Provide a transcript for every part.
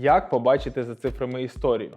Як побачити за цифрами історію?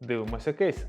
Дивимося кейси.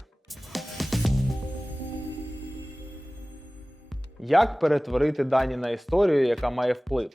Як перетворити дані на історію, яка має вплив?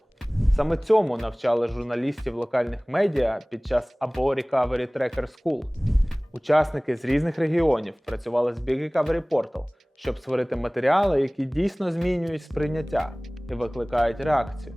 Саме цьому навчали журналістів локальних медіа під час або Recovery Tracker School. Учасники з різних регіонів працювали з Big Recovery Portal, щоб створити матеріали, які дійсно змінюють сприйняття і викликають реакцію.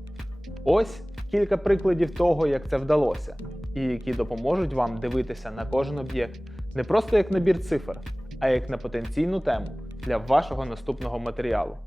Ось кілька прикладів того, як це вдалося, і які допоможуть вам дивитися на кожен об'єкт не просто як набір цифр, а як на потенційну тему для вашого наступного матеріалу.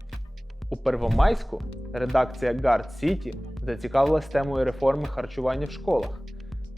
У Первомайську редакція Guard City зацікавилась темою реформи харчування в школах.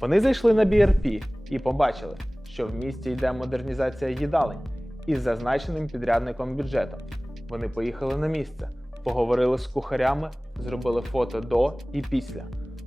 Вони зайшли на BRP і побачили, що в місті йде модернізація їдалень із зазначеним підрядником бюджетом. Вони поїхали на місце, поговорили з кухарями, зробили фото до і після.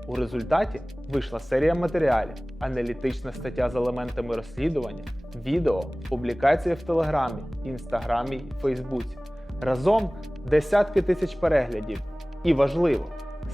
У результаті вийшла серія матеріалів, аналітична стаття з елементами розслідування, відео, публікації в Телеграмі, Інстаграмі і Фейсбуці. Разом десятки тисяч переглядів. І важливо,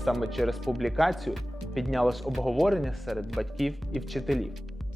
саме через публікацію піднялось обговорення серед батьків і вчителів.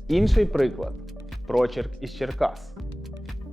Інший приклад прочерк із Черкас.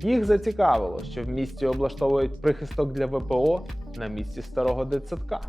Їх зацікавило, що в місті облаштовують прихисток для ВПО на місці старого дитсадка.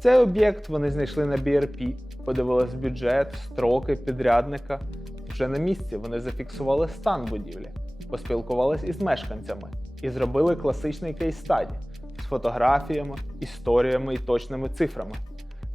Цей об'єкт вони знайшли на BRP, подивились бюджет, строки, підрядника. Вже на місці вони зафіксували стан будівлі, поспілкувались із мешканцями і зробили класичний кейс-стаді з фотографіями, історіями і точними цифрами.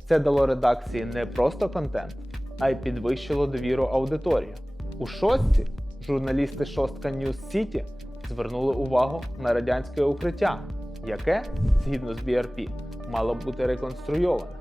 Це дало редакції не просто контент, а й підвищило довіру аудиторії. У шостці журналісти шостка News City звернули увагу на радянське укриття, яке, згідно з BRP, мало бути реконструйоване.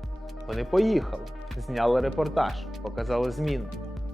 Вони поїхали, зняли репортаж, показали зміни.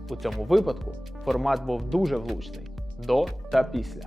У цьому випадку формат був дуже влучний до та після.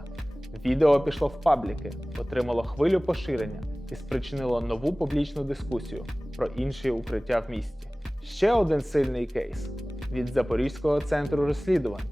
Відео пішло в пабліки, отримало хвилю поширення і спричинило нову публічну дискусію про інші укриття в місті. Ще один сильний кейс від Запорізького центру розслідувань.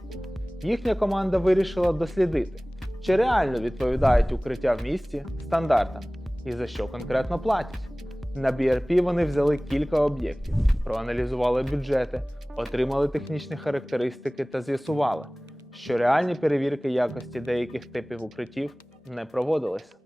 Їхня команда вирішила дослідити, чи реально відповідають укриття в місті стандартам і за що конкретно платять. На BRP вони взяли кілька об'єктів, проаналізували бюджети, отримали технічні характеристики та з'ясували, що реальні перевірки якості деяких типів укриттів не проводилися.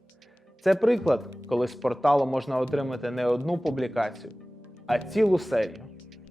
Це приклад, коли з порталу можна отримати не одну публікацію, а цілу серію.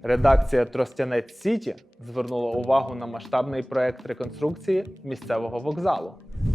Редакція Тростянець Сіті звернула увагу на масштабний проект реконструкції місцевого вокзалу.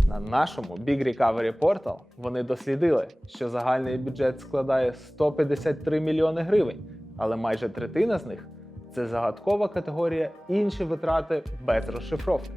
На нашому Big Recovery Portal вони дослідили, що загальний бюджет складає 153 мільйони гривень, але майже третина з них це загадкова категорія інші витрати без розшифровки.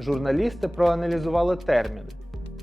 Журналісти проаналізували терміни,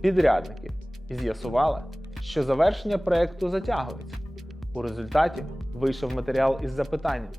підрядники і з'ясували, що завершення проекту затягується. У результаті вийшов матеріал із запитанням,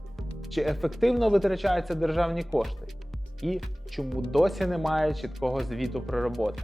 чи ефективно витрачаються державні кошти і чому досі немає чіткого звіту про роботи.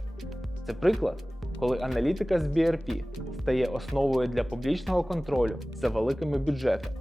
Це приклад, коли аналітика з BRP стає основою для публічного контролю за великими бюджетами.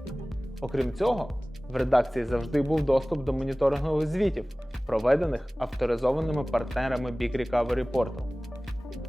Окрім цього, в редакції завжди був доступ до моніторингових звітів, проведених авторизованими партнерами Big Recovery Portal.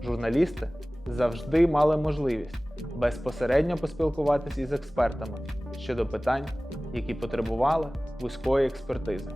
Журналісти завжди мали можливість безпосередньо поспілкуватися із експертами щодо питань, які потребували вузької експертизи.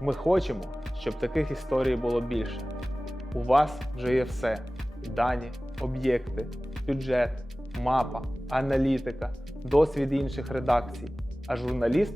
Ми хочемо, щоб таких історій було більше. У вас вже є все: дані, об'єкти, бюджет, мапа, аналітика, досвід інших редакцій. А журналіст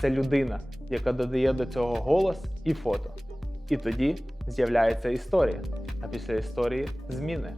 це людина, яка додає до цього голос і фото. І тоді з'являється історія, а після історії зміни.